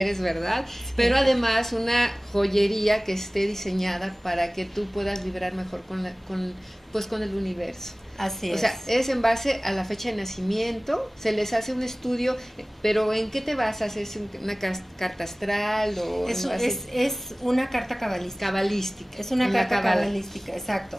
es verdad, pero además una joyería que esté diseñada para que tú puedas vibrar mejor con, la, con, pues con el universo. Así es. O sea, es en base a la fecha de nacimiento, se les hace un estudio, pero ¿en qué te basas? ¿Es una carta astral o...? Es, es, es, una carta cabalística. Cabalística. Es una carta cabalística, exacto.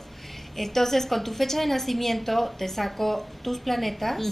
Entonces, con tu fecha de nacimiento te saco tus planetas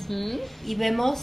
y vemos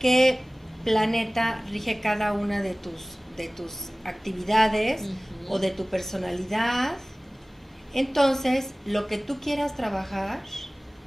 qué planeta rige cada una de tus, de tus actividades o de tu personalidad. Entonces, lo que tú quieras trabajar,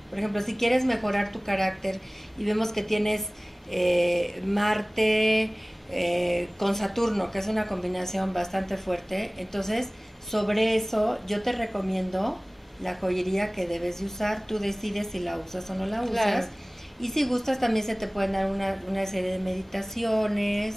por ejemplo, si quieres mejorar tu carácter y vemos que tienes eh, Marte eh, con Saturno, que es una combinación bastante fuerte, entonces sobre eso yo te recomiendo la joyería que debes de usar, tú decides si la usas o no la usas. Y si gustas también se te pueden dar una, una serie de meditaciones,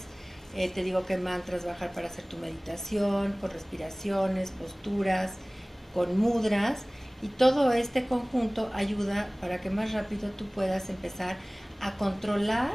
eh, te digo qué mantras bajar para hacer tu meditación, con respiraciones, posturas, con mudras. Y todo este conjunto ayuda para que más rápido tú puedas empezar a controlar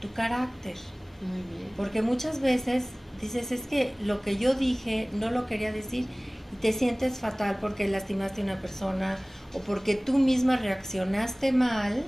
tu carácter. Muy bien. Porque muchas veces dices, es que lo que yo dije no lo quería decir y te sientes fatal porque lastimaste a una persona o porque tú misma reaccionaste mal,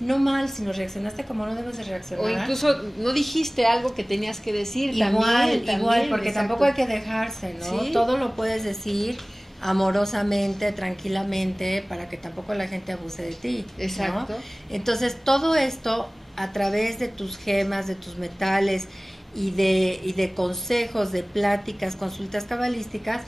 no mal, sino reaccionaste como no debes de reaccionar. O incluso no dijiste algo que tenías que decir. Igual, igual, porque tampoco hay que dejarse, ¿no? Todo lo puedes decir amorosamente, tranquilamente, para que tampoco la gente abuse de ti. Exacto. Entonces, todo esto a través de tus gemas, de tus metales y de, y de consejos, de pláticas, consultas cabalísticas,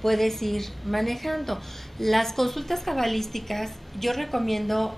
puedes ir manejando. Las consultas cabalísticas yo recomiendo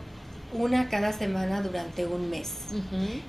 una cada semana durante un mes,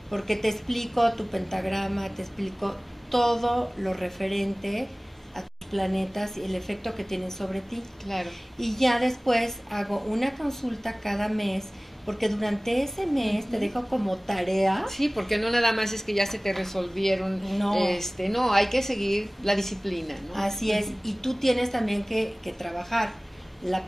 porque te explico tu pentagrama, te explico todo lo referente a tus planetas y el efecto que tienen sobre ti. Claro. Y ya después hago una consulta cada mes porque durante ese mes te dejo como tarea. Sí, porque no nada más es que ya se te resolvieron. No. Este, no, hay que seguir la disciplina, ¿no? Así es, y tú tienes también que, que trabajar la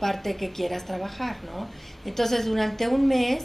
parte que quieras trabajar, ¿no? Entonces, durante un mes,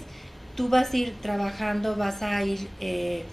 tú vas a ir trabajando, vas a ir eh,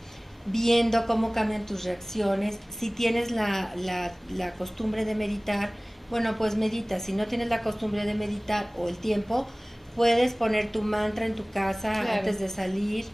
viendo cómo cambian tus reacciones. Si tienes la, la, la costumbre de meditar, bueno, pues medita. Si no tienes la costumbre de meditar o el tiempo, Puedes poner tu mantra en tu casa antes de salir,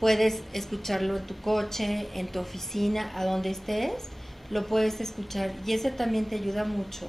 puedes escucharlo en tu coche, en tu oficina, a donde estés, lo puedes escuchar y ese también te ayuda mucho.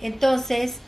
Entonces,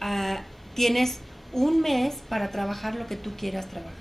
ah, tienes un mes para trabajar lo que tú quieras trabajar.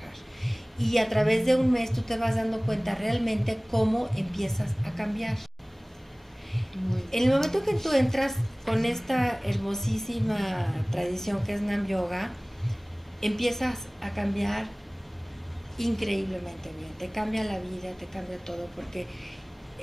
Y a través de un mes tú te vas dando cuenta realmente cómo empiezas a cambiar. En el momento que tú entras con esta hermosísima tradición que es Nam Yoga, empiezas a cambiar increíblemente bien. Te cambia la vida, te cambia todo, porque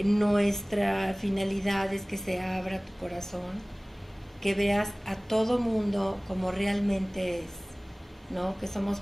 nuestra finalidad es que se abra tu corazón, que veas a todo mundo como realmente es, ¿no? Que somos,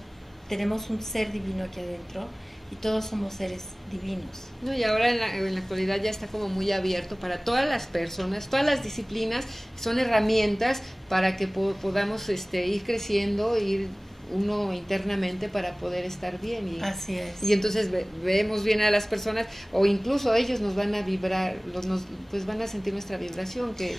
tenemos un ser divino aquí adentro y todos somos seres divinos. No, y ahora en la, en la, actualidad ya está como muy abierto para todas las personas, todas las disciplinas son herramientas para que podamos este, ir creciendo, ir uno internamente para poder estar bien. Y, Así es. Y entonces vemos bien a las personas o incluso ellos nos van a vibrar, los, nos, pues van a sentir nuestra vibración. que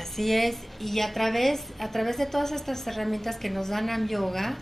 Así es. Y a través, a través de todas estas herramientas que nos dan a yoga,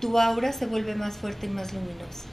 tu aura se vuelve más fuerte y más luminosa.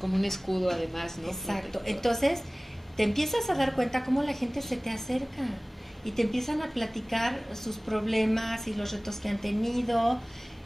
Como un escudo además, ¿no? Exacto. Entonces te empiezas a dar cuenta cómo la gente se te acerca y te empiezan a platicar sus problemas y los retos que han tenido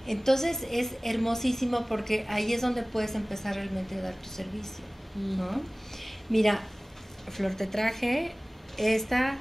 entonces es hermosísimo porque ahí es donde puedes empezar realmente a dar tu servicio. ¿no? Mira, Flor, te traje esta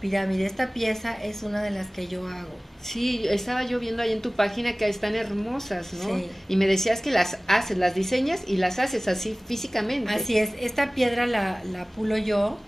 pirámide, esta pieza es una de las que yo hago. Sí, estaba yo viendo ahí en tu página que están hermosas, ¿no? Sí. Y me decías que las haces, las diseñas y las haces así físicamente. Así es, esta piedra la, la pulo yo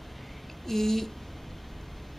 y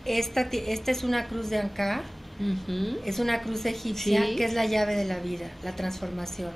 esta, esta es una cruz de Es una cruz egipcia que es la llave de la vida, la transformación.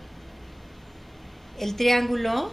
El triángulo,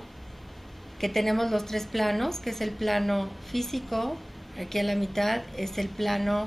que tenemos los tres planos, que es el plano físico, aquí a la mitad es el plano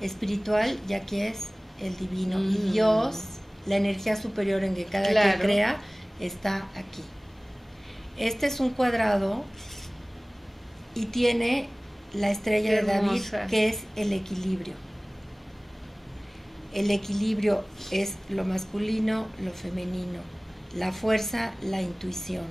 espiritual y aquí es el divino. Y mm. Dios, la energía superior en que cada que crea, está aquí. Este es un cuadrado y tiene la estrella Qué de David, hermosa. que es el equilibrio. El equilibrio es lo masculino, lo femenino, la fuerza, la intuición.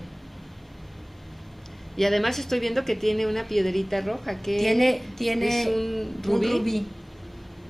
Y además estoy viendo que tiene una piedrita roja que Tiene, tiene es un un rubí. rubí.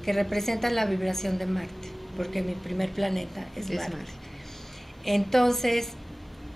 que representa la vibración de Marte, porque mi primer planeta es, Es Marte. Marte. Entonces,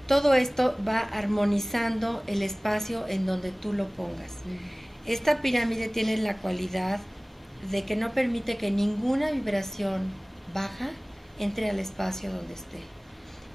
todo esto va armonizando el espacio en donde tú lo pongas. Esta pirámide tiene la cualidad de que no permite que ninguna vibración baja entre al espacio donde esté.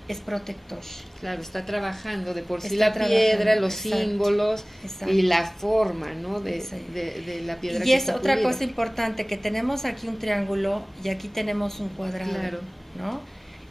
Es protector. Claro, está trabajando de por sí Está la piedra, los exacto, símbolos Exacto. y la forma, ¿no? De, Sí. de, de la piedra. Y que es está otra cosa importante que tenemos aquí un triángulo y aquí tenemos un cuadrado, Claro. ¿no?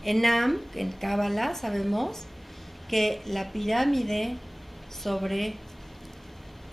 En Am, en Cábala, sabemos que la pirámide sobre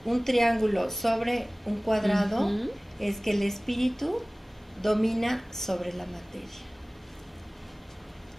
un triángulo sobre un cuadrado. Es que el espíritu domina sobre la materia.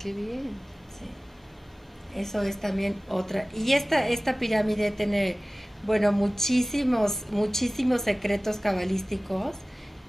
Qué bien. Sí. Eso es también otra. Y esta, esta pirámide tiene, bueno, muchísimos, muchísimos secretos cabalísticos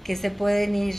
que se pueden ir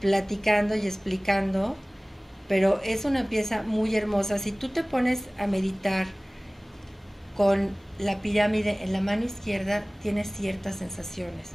platicando y explicando, pero es una pieza muy hermosa. Si tú te pones a meditar con la pirámide en la mano izquierda, tienes ciertas sensaciones.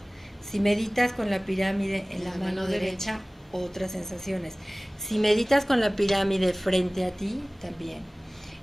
Si meditas con la pirámide en la, mano, derecha, otras sensaciones. Si meditas con la pirámide frente a ti, también.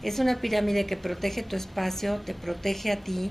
Es una pirámide que protege tu espacio, te protege a ti.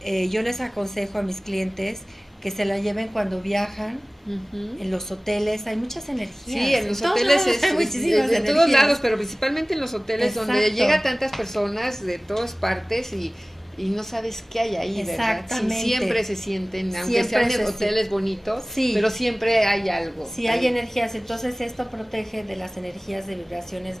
Eh, yo les aconsejo a mis clientes que se la lleven cuando viajan, en los hoteles, hay muchas energías. Sí, en los hoteles es, hay muchísimas de, de todos lados, pero principalmente en los hoteles donde llega tantas personas de todas partes y, y no sabes qué hay ahí, ¿verdad? Sí, Exactamente. siempre se sienten, aunque Siempre sean se hoteles bonitos, Sí. pero siempre hay algo. Si hay energías, entonces esto protege de las energías de vibraciones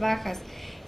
bajas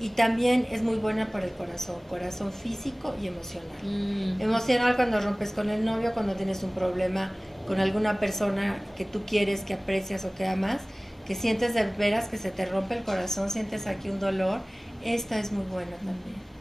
y también es muy buena para el corazón, corazón físico y emocional. Mm. Emocional cuando rompes con el novio, cuando tienes un problema con alguna persona que tú quieres, que aprecias o que amas, que sientes de veras que se te rompe el corazón, sientes aquí un dolor, esta es muy buena también.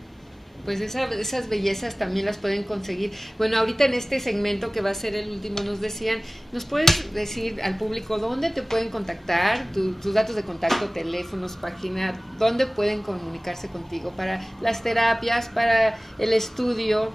Pues esa- esas bellezas también las pueden conseguir. Bueno, ahorita en este segmento que va a ser el último nos decían, ¿nos puedes decir al público dónde te pueden contactar? Tu- tus datos de contacto, teléfonos, página, dónde pueden comunicarse contigo para las terapias, para el estudio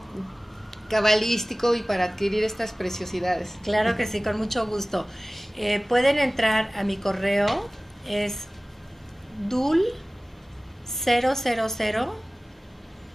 cabalístico y para adquirir estas preciosidades. Claro que sí, con mucho gusto. Eh, pueden entrar a mi correo, es dul000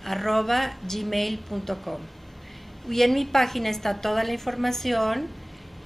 arroba gmail.com. Y en mi página está toda la información,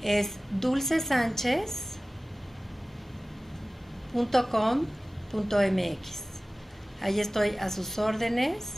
es dulcesánchez.com.mx. Ahí estoy a sus órdenes.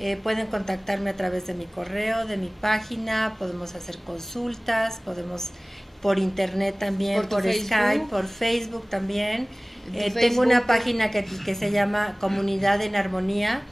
Eh, pueden contactarme a través de mi correo, de mi página, podemos hacer consultas, podemos por internet también, Por. Skype, por Facebook también. Eh, tengo una página que, que se llama Comunidad en Armonía,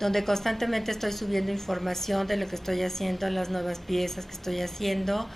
donde constantemente estoy subiendo información de lo que estoy haciendo, las nuevas piezas que estoy haciendo,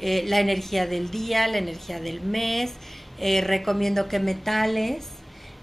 eh, la energía del día, la energía del mes, eh, recomiendo qué metales,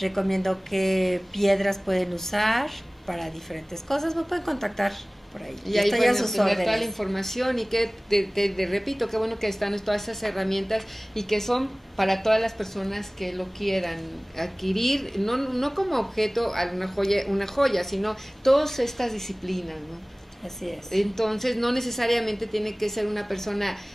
recomiendo qué piedras pueden usar para diferentes cosas, me pueden contactar por ahí. Y ahí pueden obtener toda la información y que, te, te- te repito, qué bueno que están todas esas herramientas y que son para todas las personas que lo quieran adquirir, no, no como objeto alguna joya, una joya, sino todas estas disciplinas, ¿no? Así es. Entonces, no necesariamente tiene que ser una persona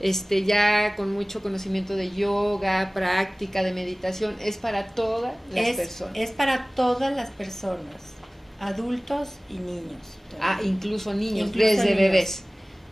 este ya con mucho conocimiento de yoga, práctica, de meditación, es para todas las es, personas. es para todas las personas, adultos y niños. ah, incluso niños, Incluso desde niños. bebés.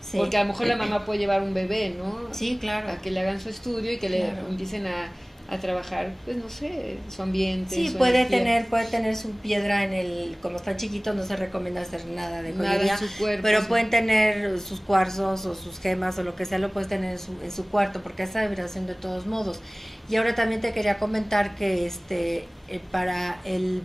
Sí. Porque a lo mejor la mamá puede llevar un bebé, ¿no? Sí, claro. A que le hagan su estudio y que le Claro. empiecen a, a trabajar, pues no sé, su ambiente. Sí, su puede energía, tener, puede tener su piedra en el, como están chiquitos no se recomienda hacer nada de nada joyería, en su cuerpo. pero sí. pueden tener sus cuarzos o sus gemas o lo que sea, lo puedes tener en su, en su cuarto, porque esa vibración de todos modos. Y ahora también te quería comentar que este eh, para el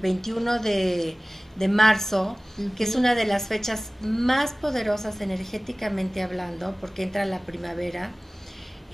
21 de, de marzo, que es una de las fechas más poderosas energéticamente hablando, porque entra la primavera,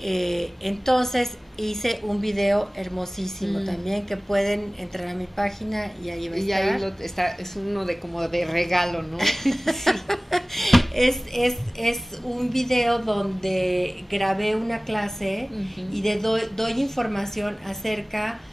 Eh, entonces hice un video hermosísimo Mm. también que pueden entrar a mi página y ahí va a Y estar. ahí lo- está, es uno de como de regalo, ¿no? Es, es, es un video donde grabé una clase y de doy, doy información acerca de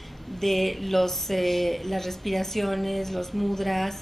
los eh, las respiraciones, los mudras,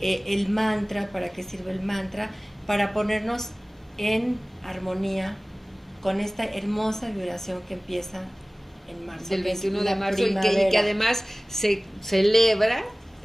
eh, el mantra, para qué sirve el mantra, para ponernos en armonía con esta hermosa vibración que empieza en marzo. del que es 21 de marzo y que, y que primavera. además se celebra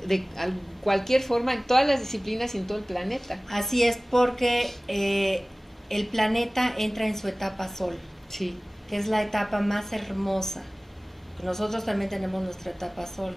de al- cualquier forma en todas las disciplinas y en todo el planeta. Así es, porque eh, el planeta entra en su etapa sol. Sí. que es la etapa más hermosa. Nosotros también tenemos nuestra etapa sol.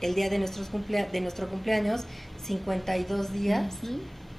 El día de, nuestros cumplea- de nuestro cumpleaños, 52 días,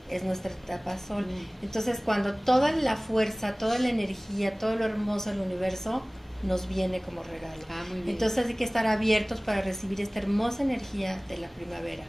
es nuestra etapa sol. Entonces, cuando toda la fuerza, toda la energía, todo lo hermoso del universo nos viene como regalo. Ah, muy bien. Entonces hay que estar abiertos para recibir esta hermosa energía de la primavera.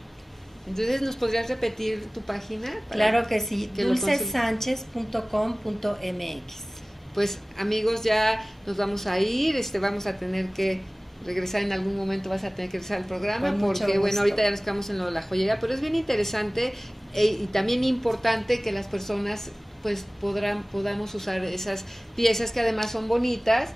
Entonces, ¿nos podrías repetir tu página? Claro que sí, dulcesánchez.com.mx. Pues amigos, ya nos vamos a ir, este vamos a tener que regresar en algún momento, vas a tener que regresar al programa, Con porque bueno, ahorita ya nos quedamos en lo de la joyería, pero es bien interesante e- y también importante que las personas pues podrán, podamos usar esas piezas que además son bonitas,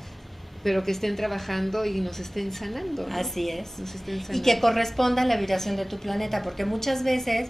pero que estén trabajando y nos estén sanando. ¿no? Así es. Nos estén y que corresponda a la vibración de tu planeta, porque muchas veces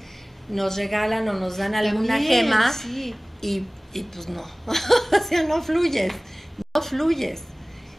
nos regalan o nos dan alguna También, gema sí. Y, y pues no, o sea, no fluyes, no fluyes.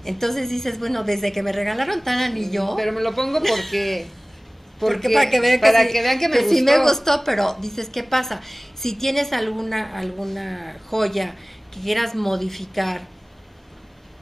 Entonces dices, bueno, desde que me regalaron tan anillo, Pero me lo pongo porque... porque, para que vean que, para sí, que vean que me que gustó. sí me gustó, pero dices, ¿qué pasa? Si tienes alguna, alguna joya que quieras modificar,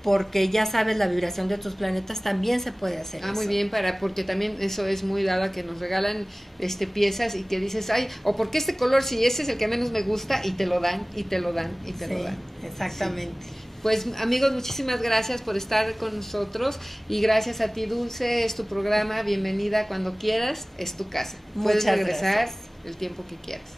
porque ya sabes la vibración de tus planetas, también se puede hacer. Ah, muy bien, para porque también eso es muy dada que nos regalan este piezas y que dices, ay, o porque este color si ese es el que menos me gusta y te lo dan y te lo dan y te Sí, lo dan. exactamente. Pues amigos, muchísimas gracias por estar con nosotros y gracias a ti Dulce, es tu programa, bienvenida cuando quieras, es tu casa. Puedes Muchas regresar gracias. el tiempo que quieras.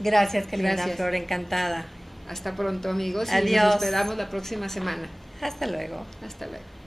Gracias, que Gracias. Flor, encantada. Hasta pronto amigos y Adiós. nos esperamos la próxima semana. Hasta luego. Hasta luego.